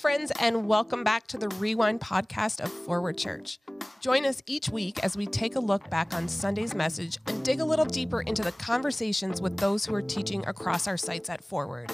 friends, and welcome back to the Rewind podcast of Forward Church. Join us each week as we take a look back on Sunday's message and dig a little deeper into the conversations with those who are teaching across our sites at Forward.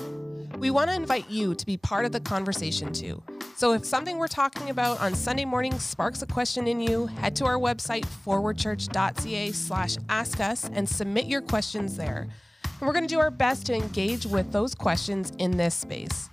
We want to invite you to be part of the conversation too. So if something we're talking about on Sunday morning sparks a question in you, head to our website, forwardchurch.ca slash ask us and submit your questions there. And we're going to do our best to engage with those questions in this space.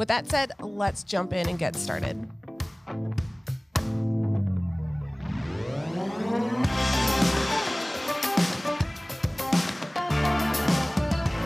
With that said, let's jump in and get started.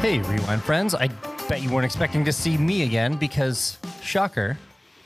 Hey, Rewind friends. I bet you weren't expecting to see me again because, shocker,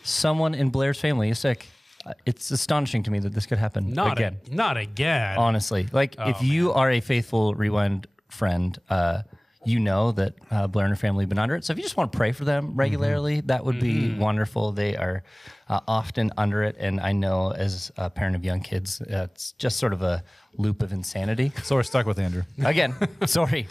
someone in Blair's family is sick. Uh, It's astonishing to me that this could happen Not again. A, not again. Honestly, like if you are a faithful Rewind friend, uh, you know that uh, Blair and her family have been under it. So if you just want to pray for them regularly, that would be wonderful. They are uh, often under it, and I know as a parent of young kids, uh, it's just sort of a loop of insanity. So we're stuck with Andrew. Again, sorry.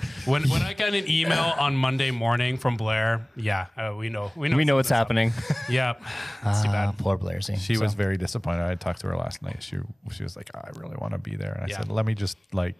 when when I got an email on Monday morning from Blair, yeah, uh, we know we know We know what's happening. up. Yeah, that's too Uh, bad. poor Blair. She was very disappointed. I talked to her last night. She she was like, I really want to be there. And I Yeah. said, let me just like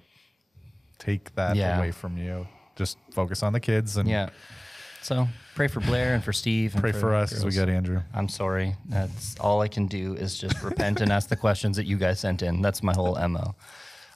take that Yeah. away from you. Just focus on the kids and Yeah. So pray for Blair and for Steve. And pray for us as we girls. get Andrew. I'm sorry. That's all I can do is just repent and ask the questions that you guys sent in. That's my whole mo.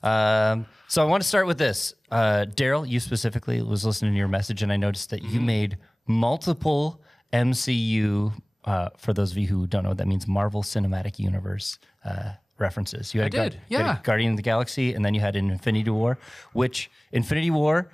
Um, so I want to start with this. Uh, Daryl, you specifically was listening to your message, and I noticed that Mm-hmm. you made multiple MCU. Uh, for those of you who don't know, what that means Marvel Cinematic Universe uh, references. You had, I did, you had yeah. Guardian of the Galaxy, and then you had an Infinity War, which Infinity War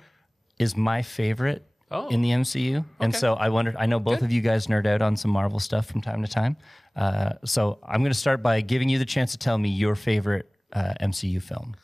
is my favorite Oh. in the MCU. And so I wondered, I know both of you guys nerd out on some Marvel stuff from time to time. Uh, so I'm going to start by giving you the chance to tell me your favorite uh, MCU film.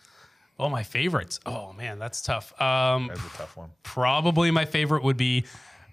Oh, my favorites. Oh man, that's tough. Um, That's a tough one. probably my favorite would be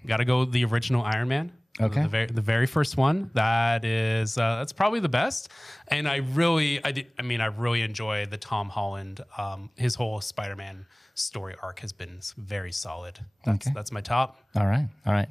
got to go the original Iron Man. Okay. The very, the very first one. That is uh, that's probably the best. And I really I did I mean I really enjoy the Tom Holland um, his whole Spider-Man story arc has been very solid. That's Okay. that's my top. All right. All right.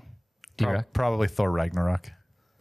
Pro- probably Thor Ragnarok.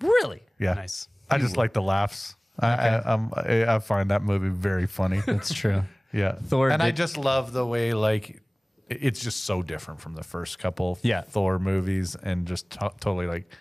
Really? Yeah. Nice. I just like the laughs. I, I, um, I, I find that movie very funny. That's true. yeah. Thor And I just love the way like it's just so different from the first couple Yeah. Thor movies and just to- totally like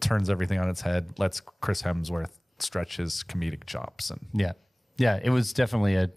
turns everything on its head. Lets Chris Hemsworth stretch his comedic chops and Yeah. Yeah. It was definitely a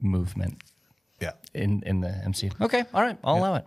movement yeah. in, in the MCU. Okay. All right. I'll allow it.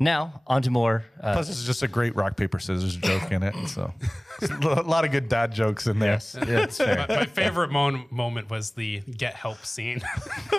Now, on to more. Uh, Plus, it's just a great rock paper scissors joke in it. So, a lot of good dad jokes in there. yes. That's fair. My, my favorite mon- moment was the get help scene.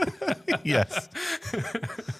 yes.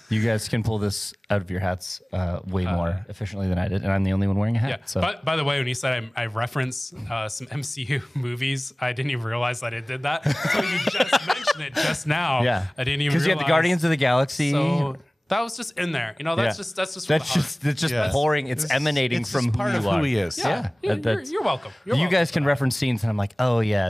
You guys can pull this out of your hats uh, way more efficiently than I did. And I'm the only one wearing a hat. Yeah. So But by the way, when you said I, I reference uh, some MCU movies, I didn't even realize that I did that. So you just mentioned it just now. Yeah, I didn't even because you had the. Guardians of the Galaxy. So that was just in there. You know, that's Yeah. just that's just that's just that's just Yeah. pouring. It's, It's- emanating it's from just part who of you who he is. yeah. Yeah, you- that- you're, that's- you're welcome. You're you welcome guys can that. reference scenes, and I'm like, oh yeah,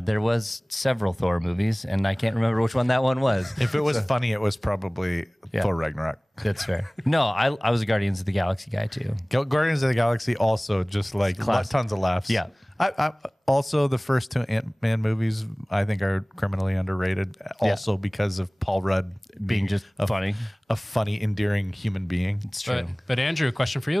there was several Thor movies, and I can't remember which one that one was. If it was funny, it was probably Yeah. Thor Ragnarok. That's fair. No, I I was a Guardians of the Galaxy guy too. Guardians of the Galaxy also just like tons of laughs. Yeah. I, I also the first two Ant Man movies I think are criminally underrated. Also because of Paul Rudd Being just a, funny. a funny, endearing human being. It's true. But, but Andrew, question for you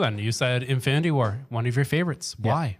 then. You said Infinity War, one of your favorites. Why?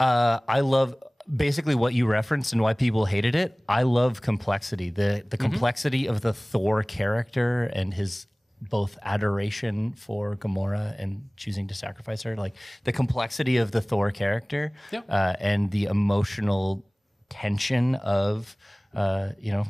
Uh, I love basically what you referenced and why people hated it. I love complexity. The the complexity of the Thor character and his both adoration for Gamora and choosing to sacrifice her, like the complexity of the Thanos character, Yeah. uh, and the emotional tension of, uh, you know,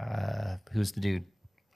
uh, who's the dude?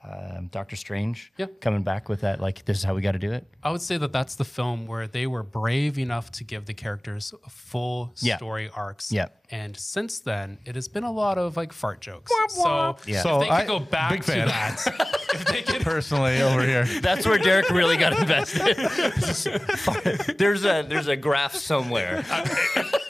Um, Doctor Strange, Yeah. coming back with that, like this is how we got to do it. I would say that that's the film where they were brave enough to give the characters full Yeah. story arcs. Yeah. And since then, it has been a lot of like fart jokes. So Yeah. if So they could I- go back big to that, if they could Personally, over here, That's where Derik really got invested. there's a there's a graph somewhere.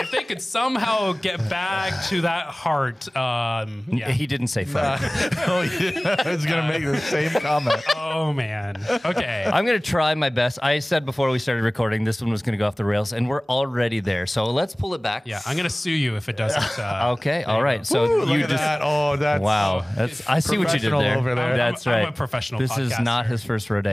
if they could somehow get back to that heart, um, yeah. He didn't say fart. oh, yeah. I was gonna make the same comment. Oh man. Okay. I'm going to try my best. I said before we started recording, this one was going to go off the rails, and we're already there. So let's pull it back. yeah, I'm gonna sue you if it doesn't. Uh, Okay. All right. So Woo, you just. that. Oh, that's Wow, that's I see what you did professional there. over there. That's I'm a- I'm right. a professional This is not his first rodeo.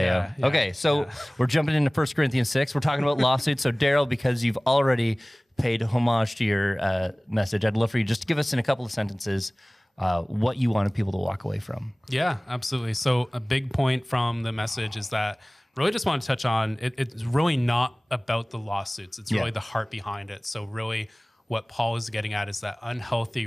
Yeah, yeah, okay, so we're jumping into 1 Corinthians six. We're talking about lawsuits. So Daryl, because you've already paid homage to your uh, message, I'd love for you just to give us in a couple of sentences uh, what you wanted people to walk away from. Yeah, absolutely. So a big point from the message is that really just want to touch on it, it's really not about the lawsuits. It's Yeah. really the heart behind it. So really what Paul is getting at is that unhealthy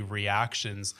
reactions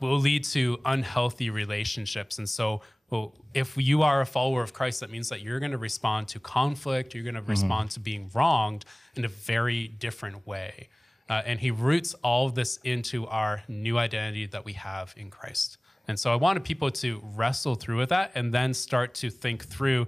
will lead to unhealthy relationships. And so well, if you are a follower of Christ, that means that you're going to respond to conflict, you're going to respond to being wronged in a very different way. Uh, and he roots all of this into our new identity that we have in Christ. And so I wanted people to wrestle through with that and then start to think through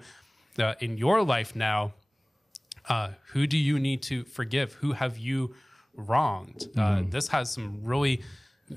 uh, in your life now uh, who do you need to forgive? Who have you wronged? Uh, this has some really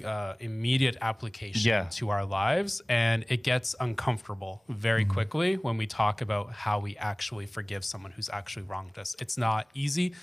uh, immediate application Yeah. to our lives, and it gets uncomfortable very quickly when we talk about how we actually forgive someone who's actually wronged us. It's not easy,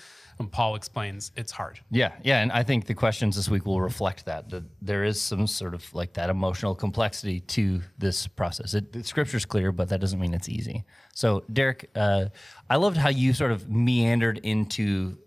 and Paul explains it's hard. Yeah, yeah, and I think the questions this week will reflect that. That there is some sort of like that emotional complexity to this process. It, the scripture's clear, but that doesn't mean it's easy. So, Derik, uh, I loved how you sort of meandered into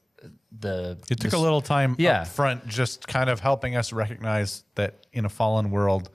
the. It took this- a little time Yeah. up front, just kind of helping us recognize that in a fallen world,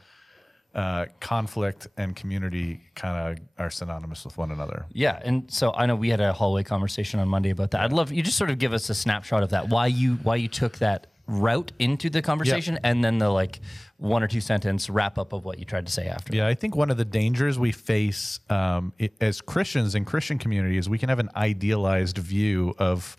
uh, conflict and community kind of are synonymous with one another. Yeah, and so I know we had a hallway conversation on Monday about that. I'd love you just sort of give us a snapshot of that. Why you why you took that route into the conversation, and then the like one or two sentence wrap up of what you tried to say after. Yeah, I think one of the dangers we face um, i- as Christians in Christian community is we can have an idealized view of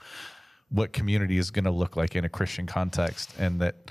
what community is going to look like in a Christian context, and that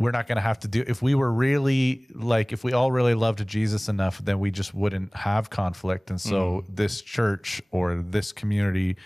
we're not going to have to do. If we were really like, if we all really loved Jesus enough, then we just wouldn't have conflict. And so, this church or this community.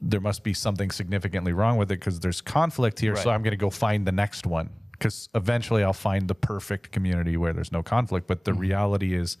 There must be something significantly wrong with it because there's conflict here. So I'm going to go find the next one because eventually I'll find the perfect community where there's no conflict. But the Mm-hmm. reality is,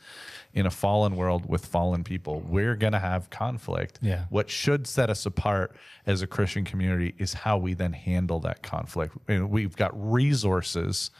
in a fallen world with fallen people, we're going to have conflict. Yeah. What should set us apart as a Christian community is how we then handle that conflict. And we've got resources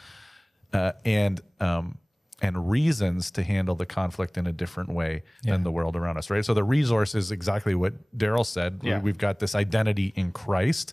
uh, and um, and reasons to handle the conflict in a different way than the world around us, right? So the resource is exactly what Daryl said. We- Yeah. We've got this identity in Christ,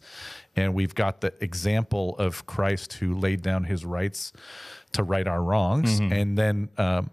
and we've got the example of Christ who laid down his rights to right our wrongs, Mm-hmm. and then. Um,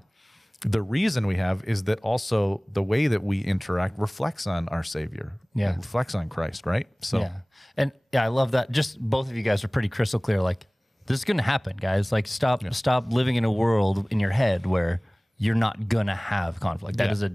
the reason we have is that also the way that we interact reflects on our Savior. Yeah. It reflects on Christ, right? So Yeah. And yeah, I love that. Just both of you guys are pretty crystal clear. Like, this is going to happen, guys. Like, stop, stop living in a world in your head where you're not going to have conflict. That Yeah. is a,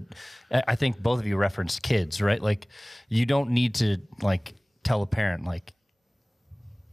I I think both of you referenced kids, right? Like, you don't need to like tell a parent, like,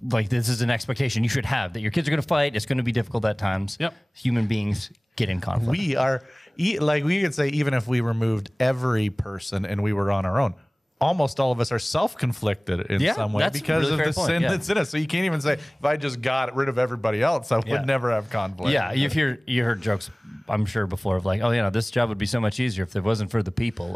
like this is an expectation you should have that your kids are going to fight. It's going to be difficult at times. Yep. Human beings get in conflict. we are e- like we could say even if we removed every person and we were on our own almost all of us are self-conflicted in Yeah, some way because really of the point, sin yeah. that's in us so you can't even say if i just got rid of everybody else i would Yeah. never have conflict Yeah, you've heard you heard jokes, I'm sure before of like, oh, you know, this job would be so much easier if it wasn't for the people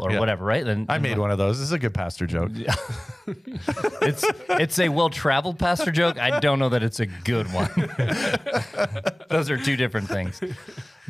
or whatever, right? Then i made one of those this is a good pastor joke It's it's a well traveled pastor joke. I don't know that it's a good one. Those are two different things.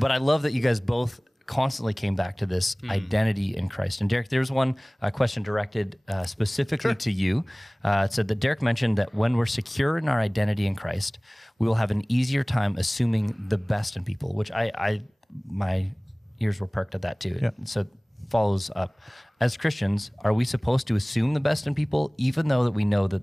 But I love that you guys both constantly came back to this identity in Christ. And Derik, there's one uh, question directed uh, specifically to you. Uh, it said that Derik mentioned that when we're secure in our identity in Christ, we will have an easier time assuming the best in people. Which I, I my ears were perked at that too. Yeah. So it follows up. As Christians, are we supposed to assume the best in people, even though that we know that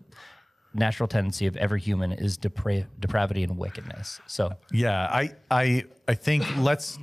natural tendency of every human is depra- depravity and wickedness? So Yeah, I I I think let's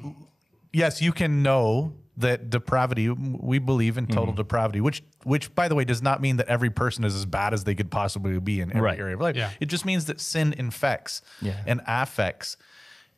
yes, you can know that depravity we believe in total mm-hmm. depravity, which which by the way does not mean that every person is as bad as they could possibly be in every Right. area of life. Yeah. It just means that sin infects Yeah. and affects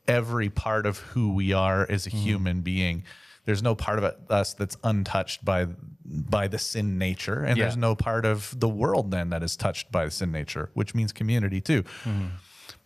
every part of who we are as a mm-hmm. human being. There's no part of us that's untouched by by the sin nature, and Yeah. there's no part of the world then that is touched by the sin nature, which means community too. Mm-hmm.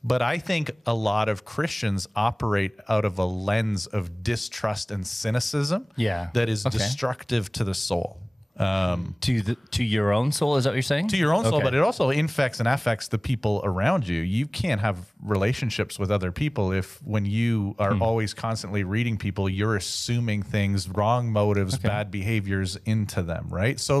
But I think a lot of Christians operate out of a lens of distrust and cynicism Yeah. that is Okay. destructive to the soul. To the to your own soul. Is that what you're saying? to your own soul, but it also infects and affects the people around you. You can't have relationships with other people if, when you are Hmm. always constantly reading people, you're assuming things, wrong motives, bad behaviors into them, right? So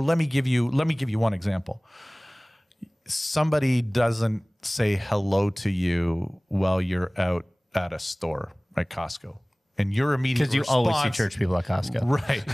let me give you let me give you one example. Somebody doesn't say hello to you while you're out at a store at Costco, and your immediate because you always see church people at Costco. Right.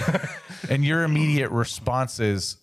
and your immediate response is,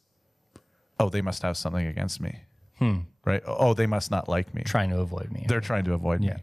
oh, they must have something against me. Hmm. Right. Oh, they must not like me. trying to avoid me. They're trying to avoid Yeah. me.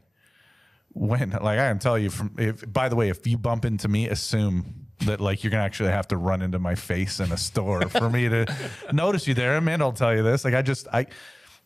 When, like, I can tell you from, if, by the way, if you bump into me, assume that, like, you're going to actually have to run into my face in a store for me to notice you there. Amanda will tell you this. Like, I just, I,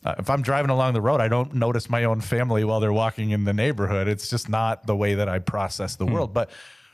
uh, if I'm driving along the road, I don't notice my own family while they're walking in the neighborhood. It's just not the way that I process the world. But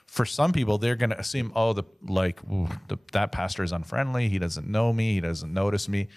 for some people, they're going to assume, oh, the like ooh, the, that pastor is unfriendly. He doesn't know me. He doesn't notice me.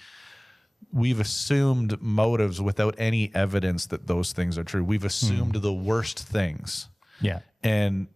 We've assumed motives without any evidence that those things are true. We've assumed the worst things. yeah. And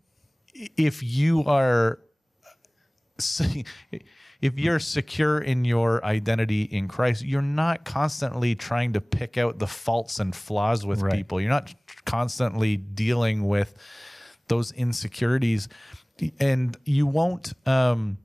if you are, if you're secure in your identity in Christ, you're not constantly trying to pick out the faults and flaws with Right. people. You're not constantly dealing with those insecurities, and you won't. Um,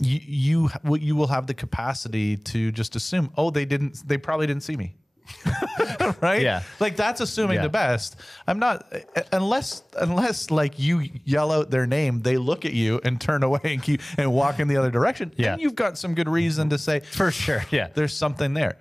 you you you will have the capacity to just assume, oh, they didn't. They probably didn't see me. right? Yeah. Like that's assuming Yeah. the best. I'm not unless unless like you yell out their name, they look at you and turn away and keep and walk in the other direction. Yeah. And you've got some good reason to say For sure. Yeah. there's something there.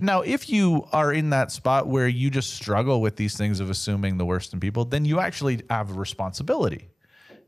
Now, if you are in that spot where you just struggle with these things of assuming the worst in people, then you actually have a responsibility.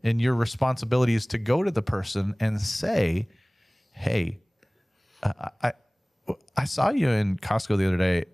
And your responsibility is to go to the person and say, "Hey, uh, I I saw you in Costco the other day.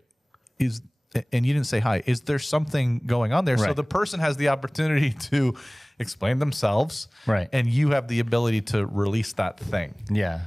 Is and you didn't say hi. Is there something going on there?" So the person has the opportunity to explain themselves, Right. And you have the ability to release that thing Yeah.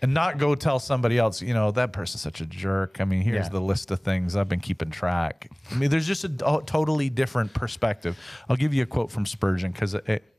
and not go tell somebody else, you know, that person's such a jerk. I mean, here's Yeah. the list of things I've been keeping track. I mean, there's just a totally different perspective. I'll give you a quote from Spurgeon because it, it,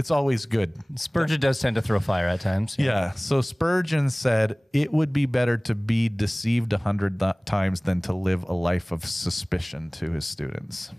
it's always good. Spurgeon does tend to throw fire at times. Yeah. So Spurgeon said, it would be better to be deceived a hundred th- times than to live a life of suspicion to his students.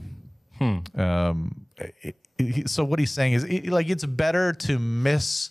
Hmm. Um, it- it- so what he's saying is it- like, it's better to miss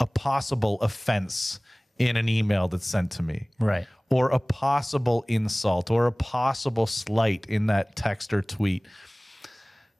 a possible offense in an email that's sent to me. Right. Or a possible insult or a possible slight in that text or tweet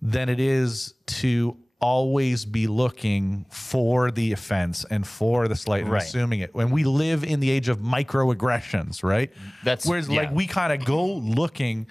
than it is to always be looking for the offense and for the slight and Right. assuming it. When we live in the age of microaggressions, right? That's- whereas like we kind of go looking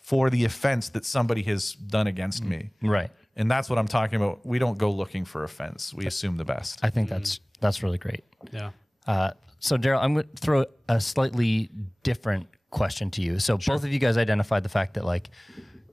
for the offense that somebody has done against me. Right. And that's what I'm talking about. We don't go looking for offense. We assume the best. I think that's that's really great. Yeah. Uh, so, Daryl, I'm going to throw a slightly different question to you. So, both of you guys identified the fact that, like,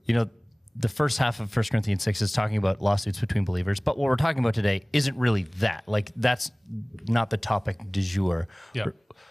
you know, the first half of 1 Corinthians 6 is talking about lawsuits between believers, but what we're talking about today isn't really that. Like, that's not the topic du jour. Yeah.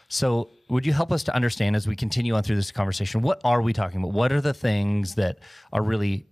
So, would you help us to understand as we continue on through this conversation, what are we talking about? What are the things that are really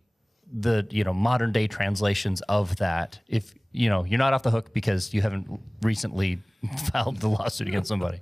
the you know modern day translations of that if you know you're not off the hook because you haven't recently filed the lawsuit against somebody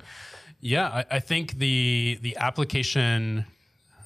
Yeah, I, I think the the application,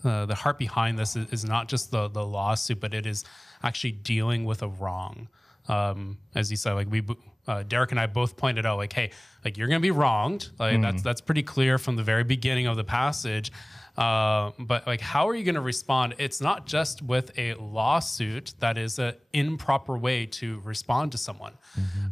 uh, the heart behind this is, is not just the the lawsuit, but it is actually dealing with a wrong. Um, as you said, like we, uh, Derik and I both pointed out, like, hey, like you're gonna be wronged. Like that's that's pretty clear from the very beginning of the passage. Uh, but like, how are you going to respond? It's not just with a lawsuit that is an improper way to respond to someone.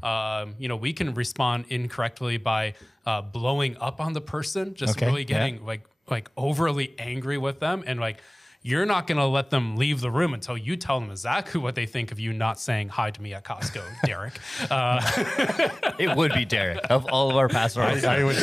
Um, you know, we can respond incorrectly by uh, blowing up on the person, just Okay, really yeah. getting like like overly angry with them, and like you're not going to let them leave the room until you tell them exactly what they think of you not saying hi to me at Costco, Derik. Uh, it would be derik of all of our pastoral I would,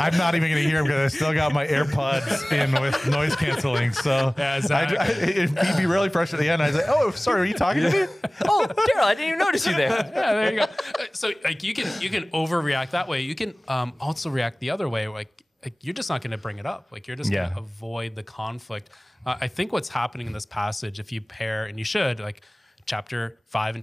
I'm not even going to hear him because I still got my AirPods in with noise canceling. So Yeah, I'd, Zach. I, it'd be really fresh at the end. I'd say, "Oh, sorry, are you talking to me?" oh daryl i didn't even notice you there yeah, there you go. Uh, So like you can you can overreact that way. You can um, also react the other way. Like like you're just not going to bring it up. Like you're just Yeah. going to avoid the conflict Uh, I think what's happening in this passage, if you pair, and you should, like chapter five and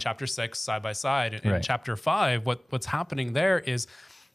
chapter six side by side. In Right. chapter five, what what's happening there is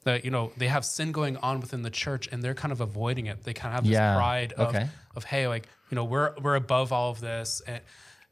that you know they have sin going on within the church, and they're kind of avoiding it. They kind of have this Yeah. pride of Okay. of hey, like you know we're we're above all of this, and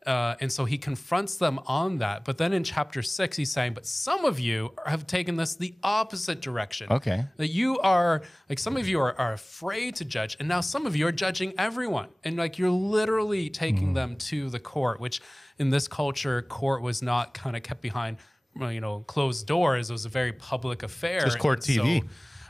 uh, and so he confronts them on that. But then in chapter six, he's saying, but some of you have taken this the opposite direction. Okay. That you are like some of you are, are afraid to judge, and now some of you are judging everyone, and like you're literally taking them to the court, which in this culture, court was not kind of kept behind, you know, closed doors. It was a very public affair. Just court And so, TV.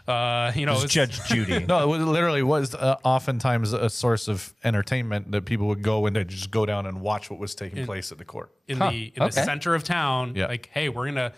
Uh, you know, It's it's- Judge Judy. No, it was, literally was uh, oftentimes a source of entertainment that people would go and they'd just go down and watch what was taking place at the court. in Huh, the in okay. the center of town. Yeah. Like, hey, we're gonna,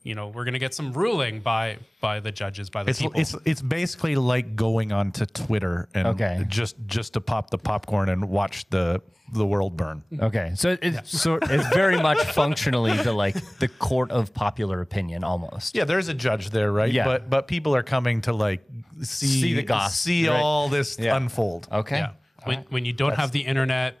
you know, we're gonna get some ruling by by the judges, by the It's people. it's it's basically like going onto Twitter and Okay. just just to pop the popcorn and watch the the world burn. Okay, so it's so it's very much functionally the like the court of popular opinion almost. Yeah, there's a judge there, right? Yeah. But but people are coming to like see See the gossip, see right. all this Yeah. unfold. Okay. yeah. When, when you don't have the internet,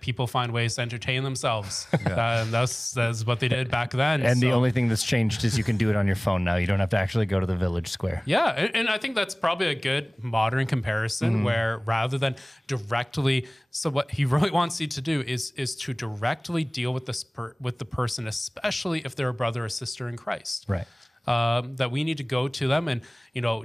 people find ways to entertain themselves. Uh, and that's that's what they did back then. And the only thing that's changed is you can do it on your phone now. You don't have to actually go to the village square. Yeah, and, and I think that's probably a good modern comparison Mm-hmm. where rather than directly, so what he really wants you to do is is to directly deal with this per, with the person, especially if they're a brother or sister in Christ. Right. Um, that we need to go to them. And, you know,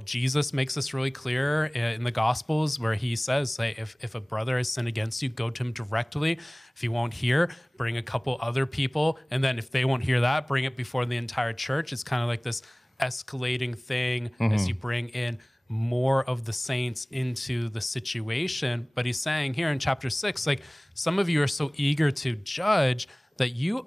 Jesus makes this really clear in the Gospels where he says, hey, if, if a brother has sinned against you, go to him directly. If he won't hear, bring a couple other people. And then if they won't hear that, bring it before the entire church. It's kind of like this escalating thing as you bring in more of the saints into the situation. But he's saying here in chapter six, like some of you are so eager to judge that you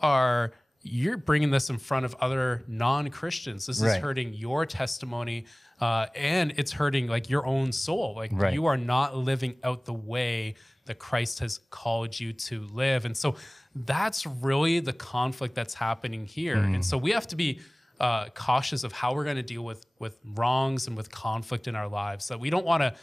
are you're bringing this in front of other non-christians. This is hurting your testimony uh, and it's hurting like your own soul. Like Right. you are not living out the way that christ has called you to live. And so that's really the conflict that's happening here. And so we have to be uh, cautious of how we're going to deal with with wrongs and with conflict in our lives. That we don't want to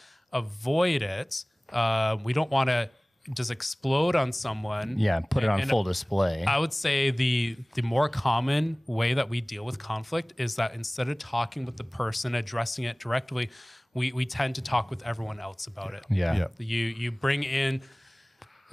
avoid it. Uh, we don't want to just explode on someone Yeah, put it on And- full display. I would say the the more common way that we deal with conflict is that instead of talking with the person, addressing it directly, we we tend to talk with everyone else about it. yeah. Yeah. You you bring in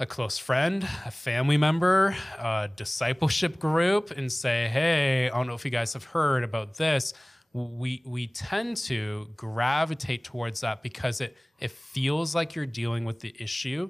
a close friend, a family member, a discipleship group, and say, "Hey, I don't know if you guys have heard about this." We we tend to gravitate towards that because it it feels like you're dealing with the issue,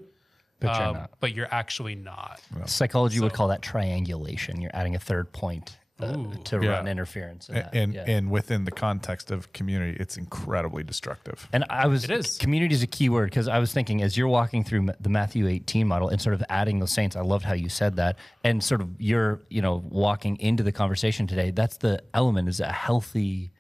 But you're um, not. but you're actually not. Psychology would call that triangulation. You're adding a third point uh, to Yeah. run interference. In A- that. and yeah. and within the context of community, it's incredibly destructive. And I was It is. community is a key word because I was thinking as you're walking through the Matthew 18 model and sort of adding those saints. I loved how you said that, and sort of you're you know walking into the conversation today. That's the element is a healthy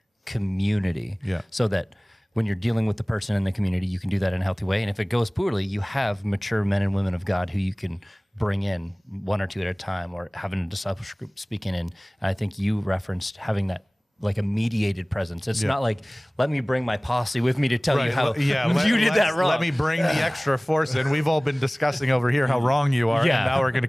community. Yeah. So that when you're dealing with the person in the community, you can do that in a healthy way. And if it goes poorly, you have mature men and women of God who you can bring in one or two at a time, or having a discipleship group speaking in. And I think you referenced having that. Like a mediated presence. It's not like let me bring my posse with me to tell you how yeah, let- you did let's- that wrong. Let me bring the extra force in. We've all been discussing over here how wrong you are, Yeah. and now we're going to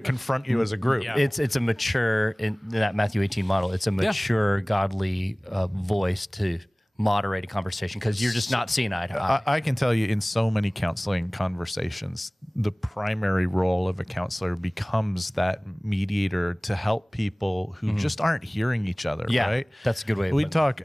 confront you as a group. Yeah. It's it's a mature in that Matthew 18 model. It's a mature, godly uh, voice to moderate a conversation because you're just not seeing eye to eye. I, I can tell you in so many counseling conversations, the primary role of a counselor becomes that mediator to help people who just aren't hearing each other. Mm-hmm. Yeah, right? that's a good way We talk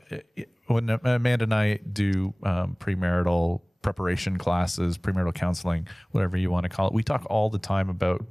when Amanda and I do um, premarital preparation classes, premarital counseling, whatever you want to call it. We talk all the time about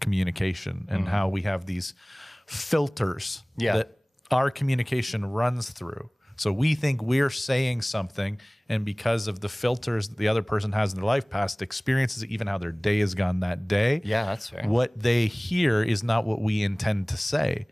communication and how we have these filters Mm-hmm. Yeah. that our communication runs through. So we think we're saying something, and because of the filters that the other person has in their life, past experiences, even how their day has gone that day, Yeah, that's fair. what they hear is not what we intend to say.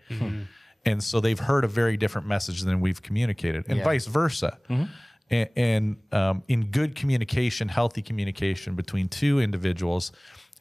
And so they've heard a very different message than we've communicated, and Yeah. vice versa. And, and um, in good communication, healthy communication between two individuals,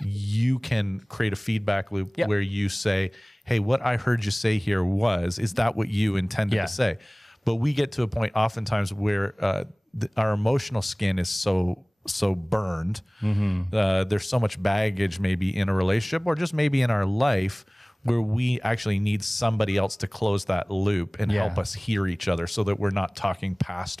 you can create a feedback loop Yeah. where you say, Hey, what I heard you say here was, is that what you intended Yeah. to say? But we get to a point oftentimes where uh, th- our emotional skin is so so burned. Uh, there's so much baggage maybe in a relationship or just maybe in our life where we actually need somebody else to close that loop and Yeah. help us hear each other so that we're not talking past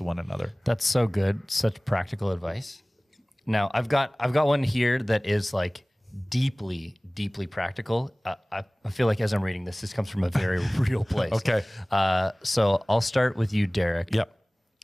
one another. That's so good. Such practical advice. Now I've got I've got one here that is like deeply deeply practical. Uh, I, I feel like as I'm reading this, this comes from a very real place. Okay. Uh, so I'll start with you, Derik. Yep.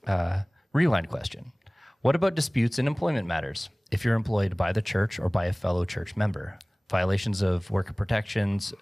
Uh, rewind question. What about disputes in employment matters? If you're employed by the church or by a fellow church member, violations of worker protections,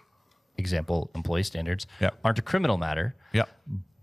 example, employee standards, Yep. aren't a criminal matter Yep.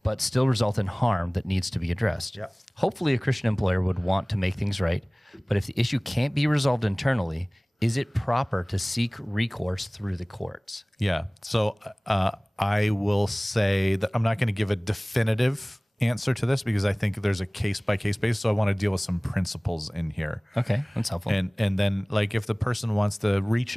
but still result in harm that needs to be addressed. Yep. Hopefully, a Christian employer would want to make things right, but if the issue can't be resolved internally, is it proper to seek recourse through the courts? Yeah. So uh, I will say that I'm not going to give a definitive answer to this because I think there's a case by case basis. So I want to deal with some principles in here. Okay, that's helpful. And and then like if the person wants to reach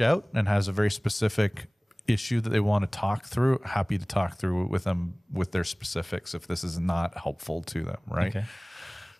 out and has a very specific issue that they want to talk through, happy to talk through with them with their specifics if this is not helpful to them, right? Okay.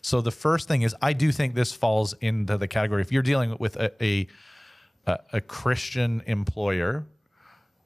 So the first thing is I do think this falls into the category if you're dealing with a a, a, a Christian employer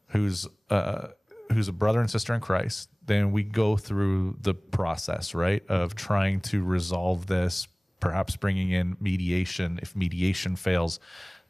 who's uh, who's a brother and sister in Christ, then we go through the process, right, of trying to resolve this, perhaps bringing in mediation. If mediation fails,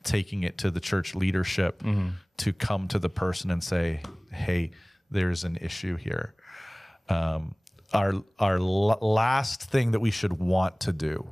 taking it to the church leadership to come to the person and say, "Hey, there's an issue here." Um, our our l- last thing that we should want to do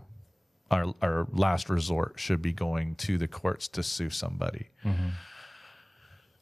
our our last resort should be going to the courts to sue somebody.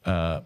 Uh,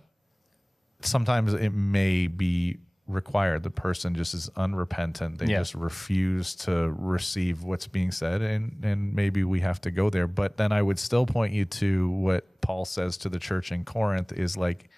sometimes it may be required. The person just is unrepentant. They Yeah. just refuse to receive what's being said, and and maybe we have to go there. But then I would still point you to what Paul says to the church in Corinth is like.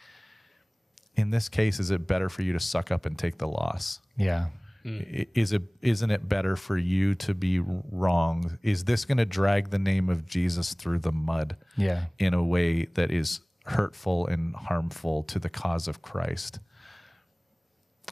In this case, is it better for you to suck up and take the loss? yeah. Mm. I- is it isn't it better for you to be wrong? Is this going to drag the name of jesus through the mud Yeah. in a way that is hurtful and harmful to the cause of christ?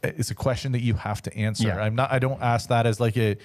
It's a question that you have to answer. Yeah. i'm not i don't ask that as like a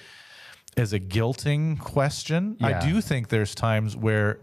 as a guilting question. I do think there's times where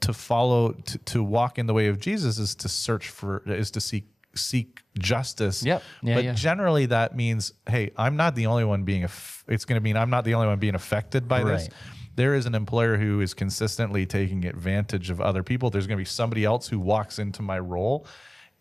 to follow to, to walk in the way of jesus is to search for is to seek seek justice Yep. Yeah, but yeah. generally that means hey i'm not the only one being aff- it's going to mean i'm not the only one being affected by this there is an employer who is consistently taking advantage of other people there's going to be somebody else who walks into my role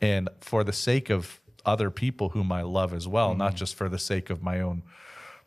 and for the sake of other people whom i love as well Mm-hmm. not just for the sake of my own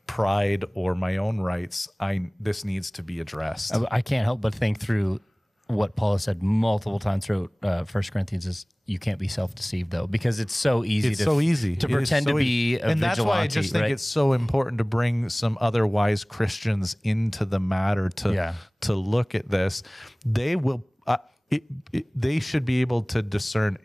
pride or my own rights i this needs to be addressed I can't help but think through what Paul has said multiple times throughout uh, First Corinthians is you can't be self-deceived though because it's so easy. it's to, so easy to It pretend so to be a and that's why i just think right? it's so important to bring some other wise christians into the matter to Yeah. to look at this they will uh, it, it, they should be able to discern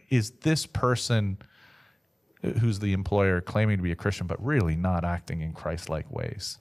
is this person who's the employer claiming to be a christian but really not acting in christ-like ways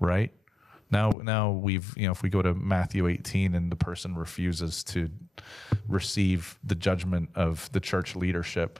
right now now we've you know if we go to matthew 18 and the person refuses to receive the judgment of the church leadership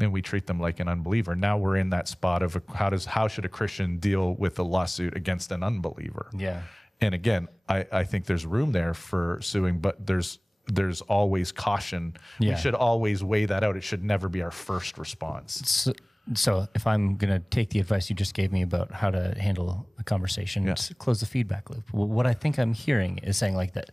and we treat them like an unbeliever. Now we're in that spot of how does how should a christian deal with a lawsuit against an unbeliever? Yeah. and again i i think there's room there for suing but there's there's always caution. Yeah. we should always weigh that out. It should never be our first response. So, so if I'm going to take the advice you just gave me about how to handle a conversation, Yeah. close the feedback loop. What I think I'm hearing is saying like that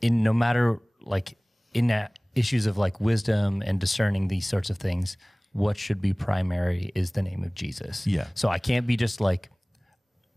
in no matter like in that issues of like wisdom and discerning these sorts of things, what should be primary is the name of Jesus. Yeah. So I can't be just like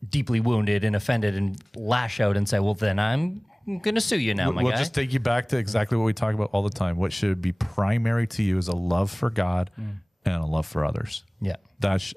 deeply wounded and offended and lash out and say, well, then I'm going to sue you now, my we'll guy. just take you back to exactly what we talk about all the time what should be primary to you is a love for god Mm. And a love for others yeah. that's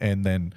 and then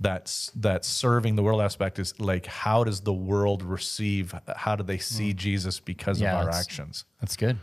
that's that serving the world aspect is like how does the world receive how do they see jesus because Mm. Yeah, of our that's- actions That's good.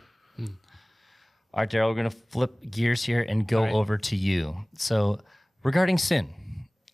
All right, Daryl, we're going to flip gears here and go over to you. So, regarding sin,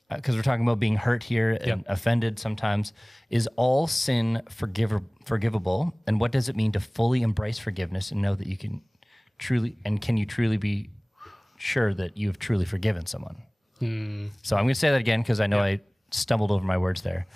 because we're talking about being hurt here and Yep. offended sometimes, is all sin forgiv- forgivable? And what does it mean to fully embrace forgiveness and know that you can truly, and can you truly be sure that you have truly forgiven someone? So, I'm going to say that again because I know I stumbled over my words there.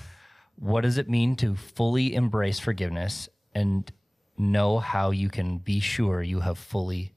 what does it mean to fully embrace forgiveness and know how you can be sure you have fully,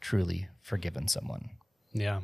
truly forgiven someone? Yeah.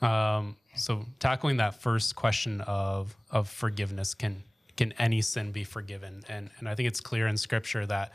Um, so tackling that first question of of forgiveness can can any sin be forgiven? And and I think it's clear in Scripture that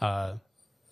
uh,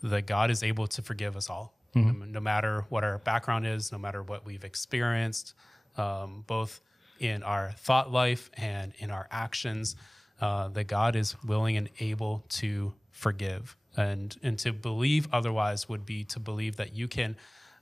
that God is able to forgive us all, no, no matter what our background is, no matter what we've experienced, um, both in our thought life and in our actions. Uh, that God is willing and able to forgive, and and to believe otherwise would be to believe that you can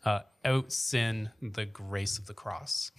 uh, out sin the grace of the cross.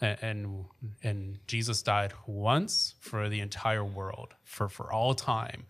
A- And, and Jesus died once for the entire world, for for all time,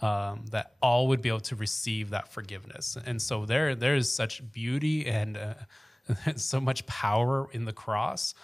um, that all would be able to receive that forgiveness. And so there there is such beauty and uh, so much power in the cross.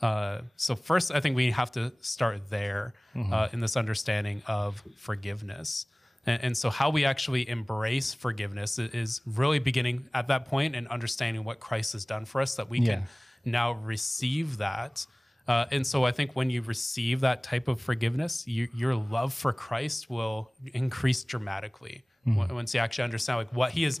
Uh, so first, I think we have to start there uh, in this understanding of forgiveness. And, and so, how we actually embrace forgiveness is really beginning at that point and understanding what Christ has done for us, that we Yeah. can now receive that. Uh, and so, I think when you receive that type of forgiveness, you, your love for Christ will increase dramatically. When- Once you actually understand like what He has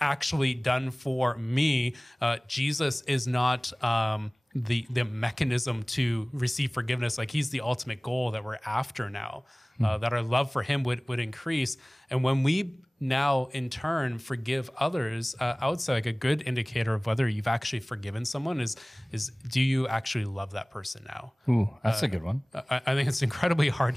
actually done for me, uh, Jesus is not um, the the mechanism to receive forgiveness. Like He's the ultimate goal that we're after now uh, that our love for him would, would increase. And when we now in turn forgive others, uh, I would say like a good indicator of whether you've actually forgiven someone is is do you actually love that person now? Ooh, that's a good one. I, I think it's incredibly hard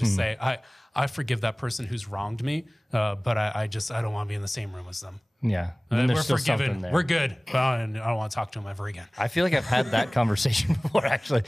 to say I I forgive that person who's wronged me, uh, but I, I just I don't want to be in the same room as them. Yeah. Uh, we're forgiven. We're good. Well, and I don't want to talk to him ever again. I feel like I've had that conversation before, actually.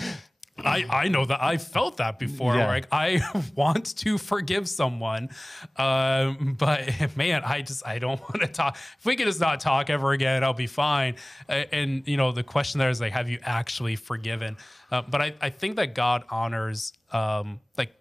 I, I know that I felt that before. Yeah. Like I want to forgive someone, um, but man, I just I don't want to talk. If we could just not talk ever again, I'll be fine. And you know, the question there is like, have you actually forgiven? Uh, but I, I think that God honors um, like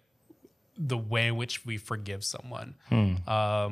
the way in which we forgive someone.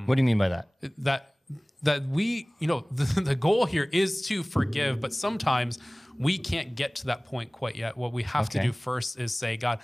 what do you mean by that? That that we you know the, the goal here is to forgive, but sometimes we can't get to that point quite yet. What we have to do first is say, God,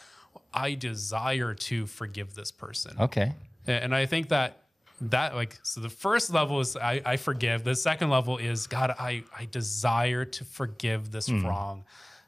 I desire to forgive this person. Okay. And I think that that like so the first level is I, I forgive. The second level is God, I I desire to forgive this hmm. wrong.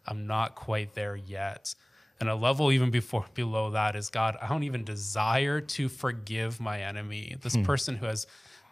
I'm not quite there yet. And a level even before below that is God, I don't even desire to forgive my enemy. This hmm. person who has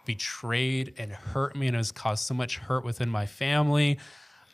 betrayed and hurt me and has caused so much hurt within my family.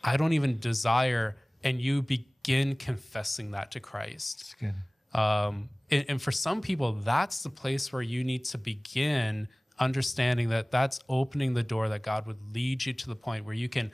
I don't even desire. And you begin confessing that to Christ. Good. Um, and, and for some people, that's the place where you need to begin understanding that that's opening the door that God would lead you to the point where you can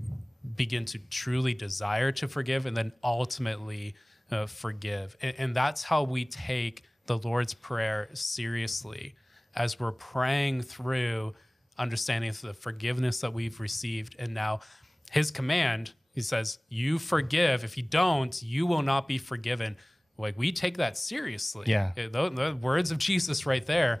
begin to truly desire to forgive and then ultimately uh, forgive. And, and that's how we take the Lord's Prayer seriously as we're praying through understanding the forgiveness that we've received. And now his command, he says, You forgive. If you don't, you will not be forgiven. Like we take that seriously. Yeah. Uh, The, the words of Jesus right there.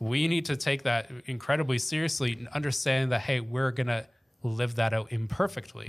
We need to take that incredibly seriously and understand that, hey, we're going to live that out imperfectly.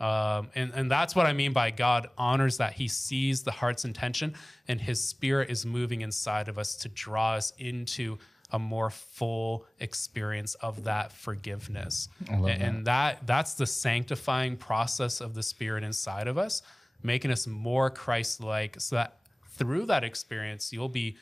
Um, and, and that's what I mean by God honors that. He sees the heart's intention and his spirit is moving inside of us to draw us into a more full experience of that forgiveness. and, and that that's the sanctifying process of the spirit inside of us, making us more Christ-like so that through that experience you'll be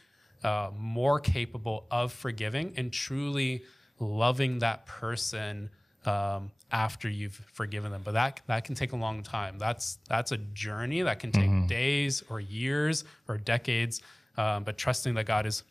uh, more capable of forgiving and truly loving that person um, after you've forgiven them. But that that can take a long time. That's that's a journey that can take days or years or decades. Um, but trusting that God is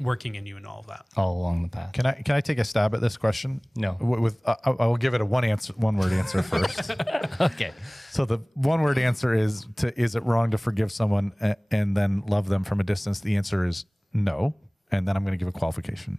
working in you and all of that. All along the path. Can I can I take a stab at this question? No. With, with uh, I- I'll give it a one answer, one word answer first. Okay. so the one word answer is to is it wrong to forgive someone a- and then love them from a distance? The answer is no, and then I'm going to give a qualification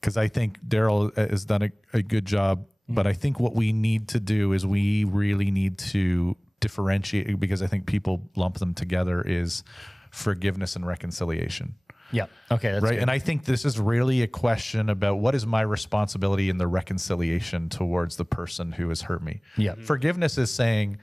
because I think Daryl has done a, a good job. But I think what we need to do is we really need to differentiate because I think people lump them together is forgiveness and reconciliation Yeah. Okay. That's right good. and i think this is really a question about what is my responsibility in the reconciliation towards the person who has hurt me Yeah. Mm-hmm. forgiveness is saying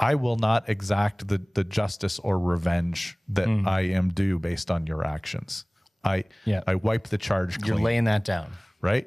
I will not exact the the justice or revenge that mm-hmm. I am due based on your actions. I Yeah. I wipe the charge You're laying that down. right?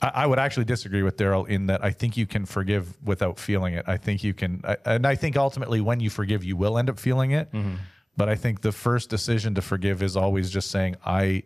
I, I would actually disagree with Daryl in that I think you can forgive without feeling it. I think you can, I, and I think ultimately when you forgive, you will end up feeling it. Mm-hmm. But I think the first decision to forgive is always just saying, I,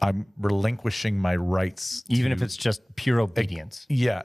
I'm relinquishing my rights. Even if it's just pure obedience. Yeah.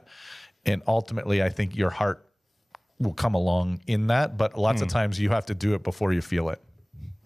And ultimately, I think your heart will come along in that. But lots of times you have to do it before you feel it.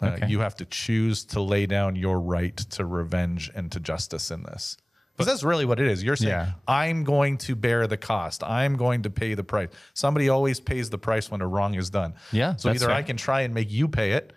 Uh, Okay. You have to choose to lay down your right to revenge and to justice in this. Because that's really what it is. You're saying, Yeah. I'm going to bear the cost. I'm going to pay the price. Somebody always pays the price when a wrong is done. Yeah, So either I can try and make you pay it.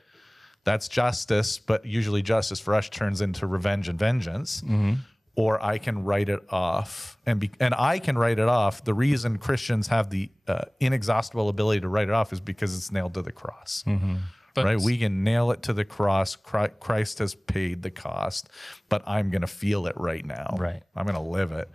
That's justice. But usually justice for us turns into revenge and vengeance. Mm-hmm. Or I can write it off, and be, and I can write it off. The reason Christians have the uh, inexhaustible ability to write it off is because it's nailed to the cross Mm-hmm. But right? We can nail it to the cross. Christ has paid the cost, but I'm going to feel it right now. Right. I'm going to live it.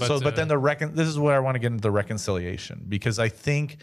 so, but uh, then the recon. This is where I want to get into the reconciliation because I think,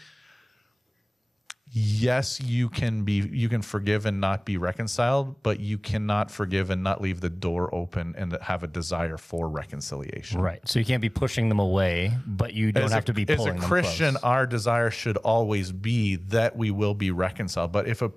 yes, you can be, you can forgive and not be reconciled, but you cannot forgive and not leave the door open and have a desire for reconciliation. Right. So you can't be pushing them away, but you don't As have a, to be as a Christian, our desire should always be that we will be reconciled. But if a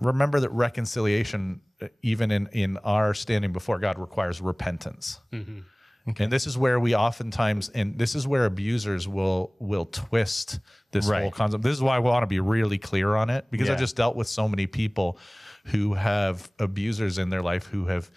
remember that reconciliation, uh, even in in our standing before God, requires repentance. And this is where we oftentimes, and this is where abusers will will twist this Right. whole concept. This is why I want to be really clear on it because I Yeah. just dealt with so many people who have abusers in their life who have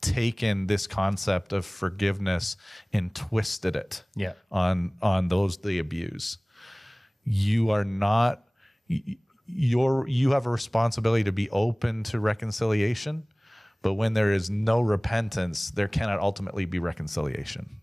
taken this concept of forgiveness and twisted it Yeah. on on those they abuse you are not y- you're you have a responsibility to be open to reconciliation but when there is no repentance there cannot ultimately be reconciliation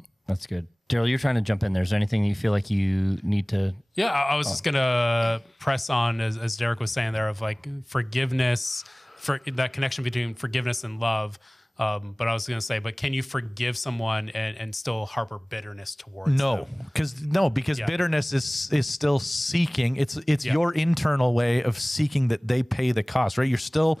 That's good. Daryl, you're trying to jump in there. Is there anything you feel like you need to? Yeah, I I was just gonna press on as, as Derik was saying there of like forgiveness, for that connection between forgiveness and love. Um, but I was gonna say, but can you forgive someone and, and still harbor bitterness towards no because no because Yeah. bitterness is is still seeking it's it's Yeah. your internal way of seeking that they pay the cost right you're still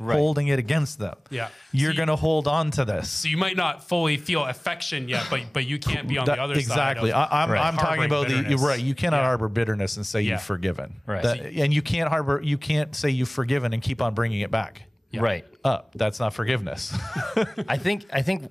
holding it against them Yeah. you're So you- going to hold on to this So you might not fully feel affection yet, but but you can't be on That- the other exactly. side. Exactly. I, I'm, I'm talking harboring about the right. You cannot Yeah. harbor bitterness and say Yeah. you've forgiven. Right. That- and you can't harbor. You can't say you've forgiven and keep on bringing it back Right. up. That's not forgiveness. I think I think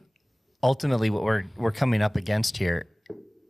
ultimately what we're we're coming up against here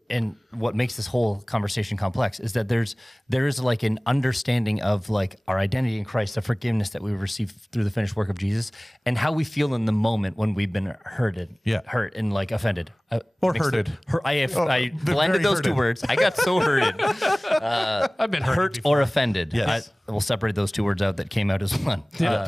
and what makes this whole conversation complex is that there's there is like an understanding of like our identity in Christ, the forgiveness that we receive through the finished work of Jesus, and how we feel in the moment when we've been hurted, Yeah. hurt and like offended, Uh, Or mixed- hurted. Hurt, I have, Oh, I blended very those two words. I got so hurted, I've been hurt, hurt before. or offended. Yes. I, we'll separate those two words out that came out as one. Uh,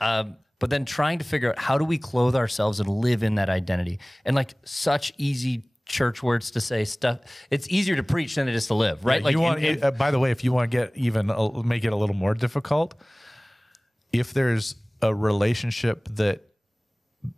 um, but then trying to figure out how do we clothe ourselves and live in that identity and like such easy church words to say stuff. It's easier to preach than it is to live, right? like you want. in- in- uh, by the way, if you want to get even a, make it a little more difficult, if there's a relationship that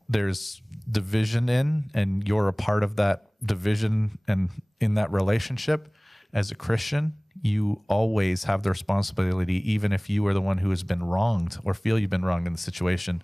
there's division in, and you're a part of that division and in that relationship, as a Christian, you always have the responsibility, even if you are the one who has been wronged or feel you've been wronged in the situation,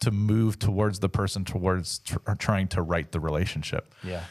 to move towards the person towards tr- trying to right the relationship. yeah.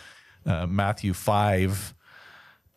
Uh, Matthew 5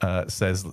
uh, says,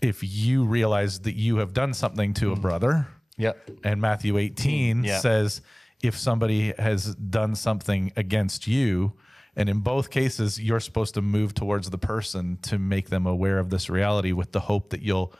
if you realize that you have done something to a brother, Yep. and Matthew 18 Yeah. says, if somebody has done something against you, and in both cases, you're supposed to move towards the person to make them aware of this reality with the hope that you'll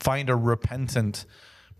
find a repentant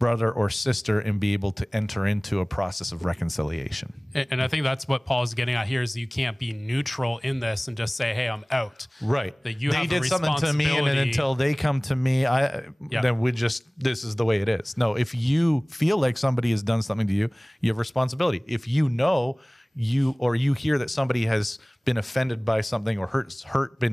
brother or sister and be able to enter into a process of reconciliation. And, and I think that's what Paul's getting at here is you can't be neutral in this and just say, "Hey, I'm out." Right. That you they did something to me, and then until they come to me, I Yeah. then we just this is the way it is. No, if you feel like somebody has done something to you, you have responsibility. If you know you or you hear that somebody has been offended by something or hurt hurt been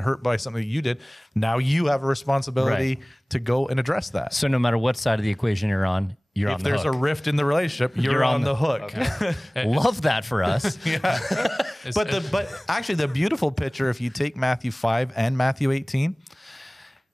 hurt by something you did, now you have a responsibility Right. to go and address that. So no matter what side of the equation you're on, you're if on the there's a rift in the relationship, you're, You're on, on the, the- hook. Love that for us. yeah. But the but actually the beautiful picture, if you take Matthew five and Matthew eighteen,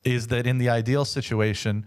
is that in the ideal situation,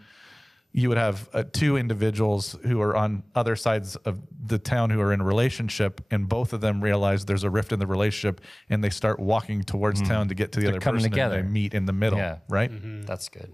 you would have uh, two individuals who are on other sides of the town who are in a relationship, and both of them realize there's a rift in the relationship, and they start walking towards town to get to the other coming person, together. and they meet in the middle, Yeah. right? That's good.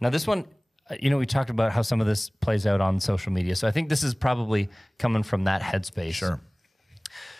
Now, this one, uh, you know, we talked about how some of this plays out on social media. So I think this is probably coming from that headspace. Sure.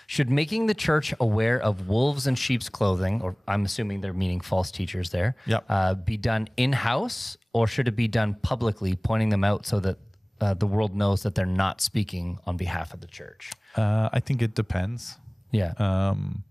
Should making the church aware of wolves in sheep's clothing, or I'm assuming they're meaning false teachers there, Yep. uh, be done in house, or should it be done publicly, pointing them out so that uh, the world knows that they're not speaking on behalf of the church? Uh, I think it depends. Yeah. um,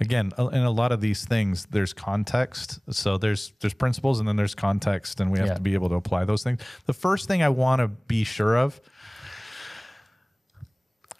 again in a lot of these things there's context so there's there's principles and then there's context and we have Yeah. to be able to apply those things the first thing i want to be sure of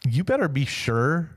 you better be sure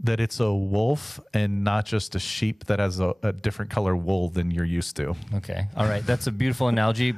that it's a wolf and not just a sheep that has a, a different color wool than you're used to okay. All right. That's a beautiful analogy.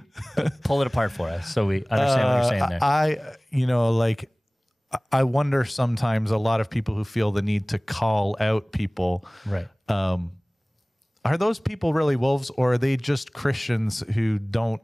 Pull it apart for us so we understand what you're saying there. Uh, I, you know, like I- wonder sometimes a lot of people who feel the need to call out people right. Um, are those people really wolves or are they just Christians who don't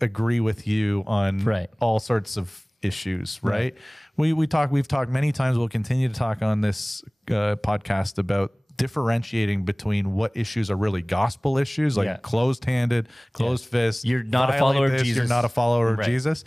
agree with you on Right. all sorts of issues, right? We we talk we've talked many times we'll continue to talk on this uh, podcast about differentiating between what issues are really gospel issues like Yeah. closed-handed, closed fist. You're not a follower of this, You're Jesus. not a follower of Jesus.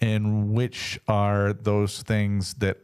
And which are those things that